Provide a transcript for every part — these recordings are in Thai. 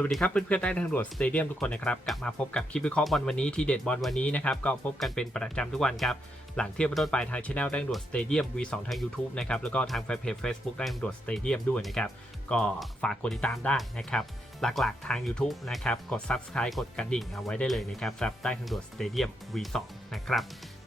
สวัสดีครับเพื่อนๆใต้ทางด่วนสเตเดียมทุกคนนะครับกลับมาพบกับคลิปวิเคราะห์บอลวันนี้ที่เด็ดบอลวันนี้นะครับก็พบกันเป็นประจำทุกวันครับหลังเที่ยงเป็นต้นไปทางช anel ได้ทางด่วนสเตเดียม V2 ทาง YouTube นะครับแล้วก็ทางแฟนเพจ Facebook ได้ทางด่วนสเตเดียมด้วยนะครับก็ฝากกดติดตามได้นะครับหลักๆทาง YouTube นะครับกด Subscribe กดกระดิ่งเอาไว้ได้เลยนะครับสำหรับใต้ทางด่วนสเตเดียม V2 นะครับ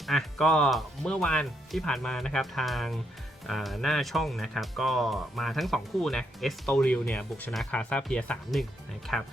อะก็เมื่อวานที่ผ่านมานะครับทาง หน้าช่องนะครับ ก็มาทั้ง 2 คู่นะเอสโตริลเนี่ยบุกชนะคาซาเพีย 3-1 นะครับ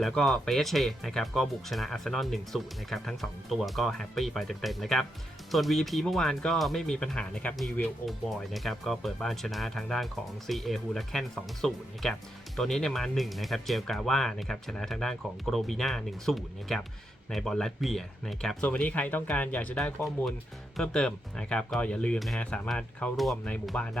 แล้วก็เปเชนะครับก็บุกชนะอาร์เซนอล1-0 นะครับ ทั้ง 2 ตัวก็แฮปปี้ไปเต็มๆนะครับ ส่วน VP เมื่อวานก็ไม่มีปัญหานะครับมีวิลโอบอยนะครับ ก็เปิดบ้านชนะทางด้านของ CA h u r a c a n 2-0 นะครับ ตัวนี้เนี่ยมา 1 นะครับ เจลกาว่านะครับ ชนะทางด้านของโกรบิน่า1-0 นะครับ ในบอลลัตเวียนะครับ ส่วนวันนี้ใครต้องการอยากจะได้ข้อมูล พิ่มเติมนะครับก็อย่าลืมนะฮะสามารถเข้าร่วมในหมู่บ้านไ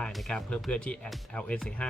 ด้นะครับ เพิ่มเพื่อนที่ @ls5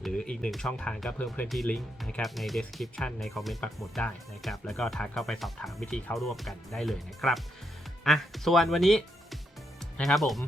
หรืออีกหนึ่งช่องทางก็เพิ่มเพื่อนที่ลิงก์นะครับใน description ในคอมเมนต์ปักหมุดได้นะครับแล้วก็ทักเข้าไปสอบถามวิธีเข้าร่วมกันได้เลยนะครับอะส่วนวันนี้นะครับผม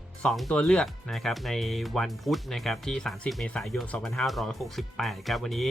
2 ตัวเลือกนะครับในวันพุธนะครับที่ 30 เมษายน 2568 ครับวันนี้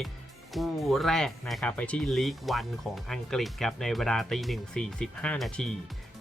คู่แรกนะครับไปที่ลีกวันของอังกฤษครับในเวลาตีหนึ่ง45 นาที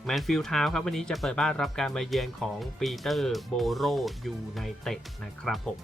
แมนฟิลด์ทาวน์ครับวันนี้จะเปิดบ้านรับการมาเยือนของปีเตอร์โบโรยูไนเต็ดนะครับผม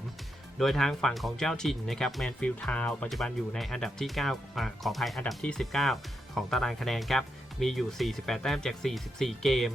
โดยทางฝั่งของเจ้าถิ่นนะครับแมนฟิลด์ทาวน์ปัจจุบันอยู่ในอันดับที่9อ่าขออภัยอันดับที่ 19 ของตารางคะแนนครับ มีอยู่ 48 แต้มจาก 44 เกม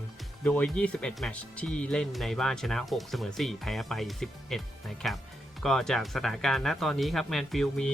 โดย 21 แมตช์ที่เล่นในบ้านชนะ 6 เสมอ 4 แพ้ไป 11 นะครับ ก็จากสถานการณ์ณตอนนี้ครับแมนฟิลด์มี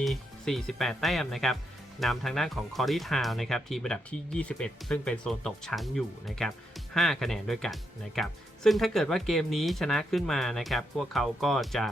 48 แต้มนะครับ นำทางด้านของคอรีทาวนะครับทีมระดับที่ 21 ซึ่งเป็นโซนตกชั้นอยู่นะครับ5คะแนนด้วยกันนะครับ ซึ่งถ้าเกิดว่าเกมนี้ชนะขึ้นมานะครับ พวกเขาก็จะ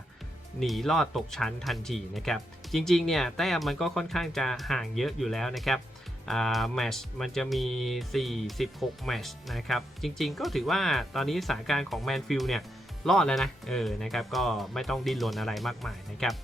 หนีรอดตกชั้นทันทีนะครับ จริงๆ เนี่ยแต้มมันก็ค่อนข้างจะห่างเยอะอยู่แล้วนะครับแมชมันจะมี 46 แมชนะครับ จริงๆ ก็ถือว่าตอนนี้สถานการณ์ของแมนฟิลเนี่ยรอดแล้วนะ เออ นะครับ ก็ไม่ต้องดิ้นรนอะไรมากมายนะครับ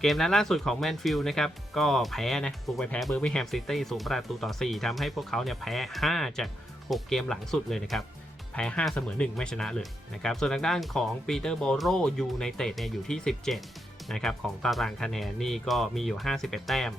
เกมนัดล่าสุดของแมนฟิลด์นะครับ ก็แพ้นะบุกไปแพ้เบอร์มิงแฮมซิตี้สูงประตูต่อ 4ทำให้พวกเขาเนี่ยแพ้ 5 จาก 6 เกมหลังสุดเลยนะครับ แพ้ 5 เสมอ 1 ไม่ชนะเลยนะครับ ส่วนทางด้านของปีเตอร์โบโรยูไนเต็ดเนี่ยอยู่ที่ 17 นะครับ ของตารางคะแนนนี่ก็มีอยู่ 51 แต้ม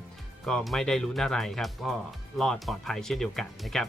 ก็ไม่ได้ลุ้นอะไรครับ ก็รอดปลอดภัยเช่นเดียวกันนะครับ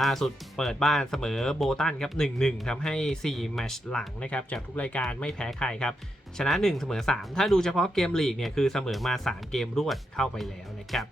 ล่าสุดเปิดบ้านเสมอโบตันครับ 1-1ทำให้ 4 แมตช์หลังนะครับจากทุกรายการไม่แพ้ใครครับ ชนะ 1 เสมอ 3 ถ้าดูเฉพาะเกมลีกเนี่ยคือเสมอมา 3 เกมรวดเข้าไปแล้วนะครับ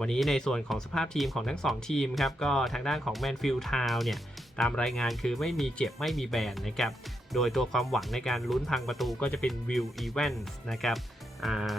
วันนี้ในส่วนของสภาพทีมของทั้ง 2 ทีมครับ ก็ทางด้านของแมนฟิลด์ทาวเนี่ยตามรายงานคือไม่มีเจ็บไม่มีแบนนะครับ โดยตัวความหวังในการลุ้นพังประตูก็จะเป็นวิลอีเวนส์นะครับ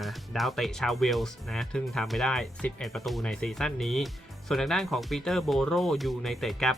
าดาวเตะชาวเวลส์นะ ซึ่งทำไปได้ 11 ประตูในซีซั่นนี้ ส่วนทางด้านของปีเตอร์โบโรยูในเตะครับ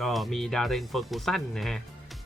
ก็มีดารินเฟอร์กูสันนะฮะ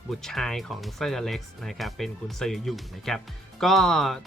บุตรชายของเซอร์อเล็กซ์นะครับเป็นคุณซืออยู่นะครับก็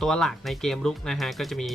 ตัวหลักในเกมรุกนะฮะก็จะมี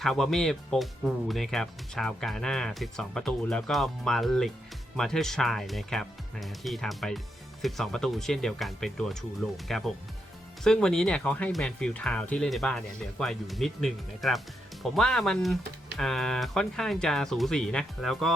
คาวาเม่โปกูนะครับชาวกาหน้า 12 ประตู แล้วก็มาลิกมาเทอร์ชัยนะครับนะที่ทำไป 12 ประตู เช่นเดียวกันเป็นตัวชูโรงครับผมซึ่งวันนี้เนี่ยเขาให้แมนฟิลทาวที่เล่นในบ้านเนี่ยเหนือกว่าอยู่นิดหนึ่งนะครับ ผมว่ามันค่อนข้างจะสูสีนะ แล้วก็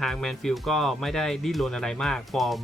ทางแมนฟิลก็ไม่ได้ดิ้นรนอะไรมาก ฟอร์ม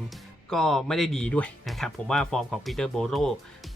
ก็ไม่ได้ดีด้วยนะครับ ผมว่าฟอร์มของปีเตอร์โบโร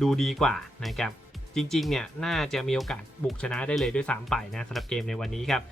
ดูดีกว่านะครับ จริงๆ เนี่ยน่าจะมีโอกาสบุกชนะได้เลยด้วย 3 ไปนะสำหรับเกมในวันนี้ครับ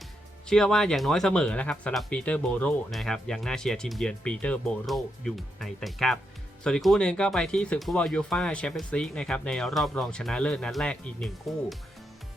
เชื่อว่าอย่างน้อยเสมอนะครับสำหรับปีเตอร์โบโรนะครับยังน่าเชียร์ทีมเยือนปีเตอร์โบโรอยู่ในเตะครับส่วนอีกคู่หนึ่งก็ไปที่ศึกฟุตบอลยูฟ่าแชมเปี้ยนส์ลีกนะครับในรอบรองชนะเลิศนัดแรกอีกหนึ่งคู่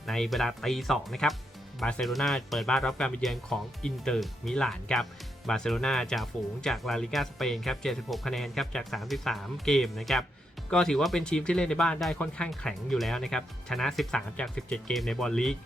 ในเวลาตีสองนะครับบาร์เซโลนาเปิดบ้านรับการไปเยือนของอินเตอร์มิลานครับ บาร์เซโลนาจากฝูงจากลาลิกาสเปนครับ 76 คะแนนครับจาก 33 เกมนะครับก็ถือว่าเป็นทีมที่เล่นในบ้านได้ค่อนข้างแข็งอยู่แล้วนะครับชนะ 13 จาก 17 เกมในบอลลีก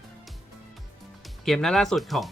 เกมนัดล่าสุดของ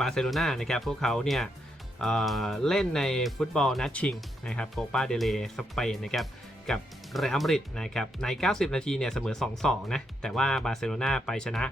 บาร์เซโลนานะครับพวกเขาเนี่ยเเล่นในฟุตบอลนัดชิงนะครับโคปาเดเลสเปนนะครับกับ เรอัลมาดริดนะครับใน 90 นาทีเนี่ยเสมอ 2-2 นะ แต่ว่าบาร์เซโลนาไปชนะ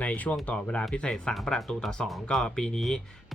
ในช่วงต่อเวลาพิเศษ 3 ประตูต่อ 2 ก็ปีนี้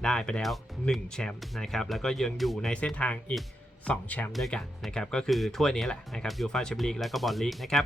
ได้ไปแล้ว 1 แชมป์นะครับ แล้วก็ยังอยู่ในเส้นทางอีก 2 แชมป์ด้วยกันนะครับ ก็คือถ้วยนี้แหละนะครับยูฟาแชมเปี้ยนลีกแล้วก็บอลลีกนะครับ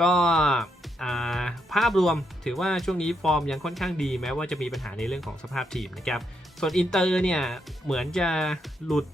ก็ภาพรวมถือว่าช่วงนี้ฟอร์มยังค่อนข้างดีแม้ว่าจะมีปัญหาในเรื่องของสภาพทีมนะครับ ส่วนอินเตอร์เนี่ยเหมือนจะหลุด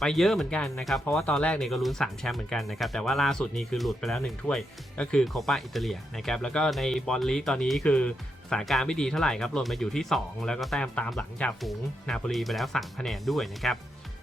ไปเยอะเหมือนกันนะครับ เพราะว่าตอนแรกเนี่ยก็ลุ้น3แชมป์เหมือนกันนะครับ แต่ว่าล่าสุดนี่คือหลุดไปแล้ว 1 ถ้วย ก็คือโคปาอิตาเลียนะครับ แล้วก็ในบอลลีกตอนนี้คือสถานการณ์ไม่ดีเท่าไหร่ครับ หล่นมาอยู่ที่ 2 แล้วก็แต้มตามหลังจากฝูงนาโปลีไปแล้ว 3 คะแนนด้วยนะครับ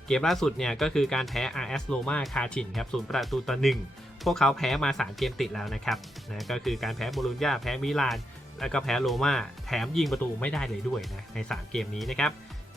เกมล่าสุดเนี่ยก็คือการแพ้ RS Roma คาชินครับศูนย์ประตูต่อหนึ่งพวกเขาแพ้มา 3 เกมติดแล้วนะครับ นะก็คือการแพ้โบโลญญาแพ้มิลาน แล้วก็แพ้โรมาแถมยิงประตูไม่ได้เลยด้วยนะใน 3 เกมนี้นะครับ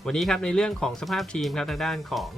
วันนี้ครับในเรื่องของสภาพทีมครับทางด้านของ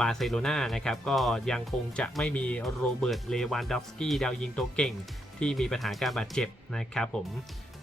บาร์เซโลนานะครับก็ยังคงจะไม่มีโรเบิร์ตเลวันดอฟสกี้ดาวยิงตัวเก่ง ที่มีปัญหาการบาดเจ็บนะครับผม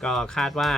ก็คาดว่า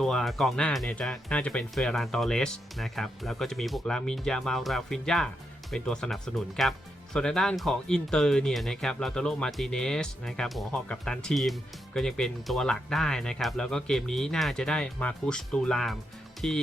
ตัวกองหน้าเนี่ยจะน่าจะเป็นเฟรานตอเลสนะครับแล้วก็จะมีพวกลามินยามาราฟินยาเป็นตัวสนับสนุนครับส่วนในด้านของอินเตอร์เนี่ยนะครับลาตโรมาติเนสนะครับหัวหอกกับตันทีม ก็ยังเป็นตัวหลักได้นะครับแล้วก็เกมนี้น่าจะได้มาคุชตูลาม ที่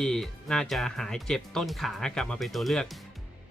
น่าจะหายเจ็บต้นขากลับมาเป็นตัวเลือก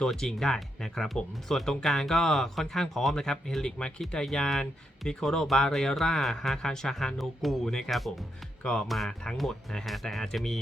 ตัวจริงได้นะครับผม ส่วนตรงกลางก็ค่อนข้างพร้อมนะครับเฮลิกมาคิตายานนิโคโรบาเรราฮาคาชาฮานโนกูนะครับผมก็มาทั้งหมดนะฮะแต่อาจจะมี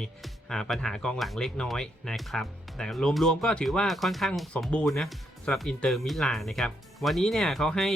ปัญหากองหลังเล็กน้อยนะครับ แต่รวมๆก็ถือว่าค่อนข้างสมบูรณ์นะสำหรับอินเตอร์มิลานนะครับ วันนี้เนี่ยเขาให้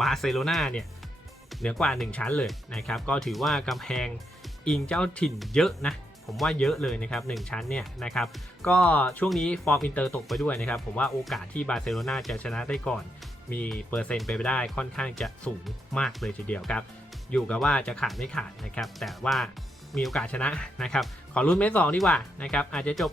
บาร์เซโลนาเนี่ยเหนือกว่า 1 ชั้นเลยนะครับ ก็ถือว่ากำแพงอิงเจ้าถิ่นเยอะนะ ผมว่าเยอะเลยนะครับ1ชั้นเนี่ยนะครับก็ช่วงนี้ฟอร์มอินเตอร์ตกไปด้วยนะครับ ผมว่าโอกาสที่บาร์เซโลนาจะชนะได้ก่อน มีเปอร์เซ็นต์ไปไได้ค่อนข้างจะสูงมากเลยทีเดียวครับ อยู่กับว่าจะขาดไม่ขาดนะครับ แต่ว่ามีโอกาสชนะนะครับ ขอรุ่นเมตสองดีกว่านะครับ อาจจะจบ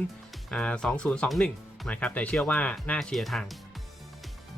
1-0อ่า2-0 2-1 นะครับ แต่เชื่อว่าน่าเชียร์ทาง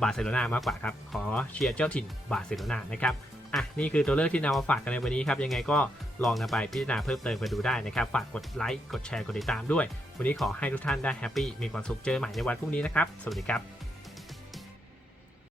บาร์เซโลนามากกว่าครับ ขอเชียร์เจ้าถิ่นบาร์เซโลนานะครับ อะ นี่คือตัวเลือกที่นำมาฝากกันในวันนี้ครับ ยังไงก็ ลองนำไปพิจารณาเพิ่มเติมไปดูได้นะครับฝากกดไลค์กดแชร์กดติดตามด้วย วันนี้ขอให้ทุกท่านได้แฮปปี้มีความสุขเจอใหม่ในวันพรุ่งนี้นะครับ สวัสดีครับ